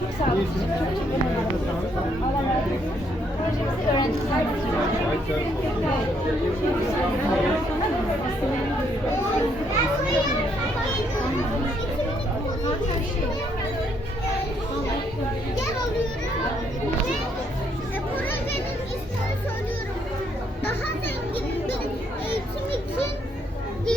Çok sağ olun. Çok teşekkür ederim. Allah razı olsun. Projemizi öğrenciler Yer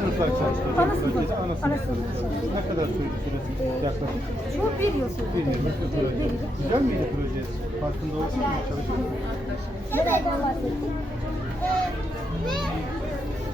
sınıflar çalıştınız? Ana sınıfı. Projede Ana Ana sınıflar sınıfı. Ne kadar sürdü süresi yaklaşık? Bu bir yıl sürdü. Bir yıl. Güzel miydi proje? Farkında oldunuz mu? Çalıştınız mı? Nelerden bahsettik? Ee, ve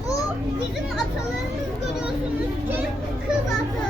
bu bizim atalarımız görüyorsunuz ki kız ataları,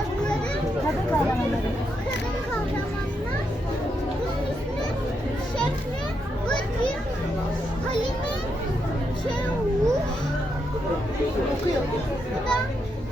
Bu da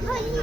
Halide,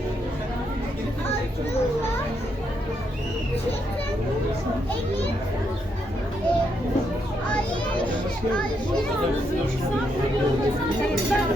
Edip, Atilla, Çetin, Elif, e, Ayşe, Ayşe, yani hikaye kitabı.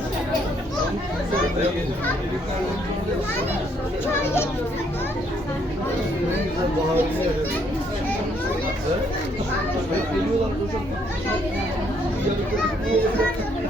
Geliyorlar hocam.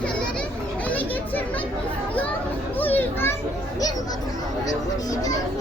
ülkeleri ele geçirmek istiyor. Bu yüzden biz vatanımızı koruyacağız.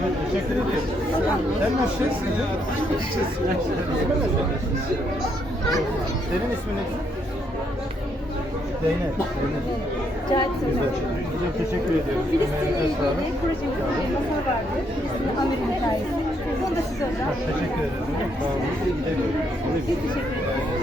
Evet, teşekkür ederim. Sen nasılsın? Ne senin? Senin ismin ne? Zeynep. Cahit. Hocam teşekkür ediyorum. Filistin'le ilgili bir masal vardı. Filistin Amir'in hikayesi. Bunu da size özel. Teşekkür ederim. Sağ olun. Biz teşekkür ederiz.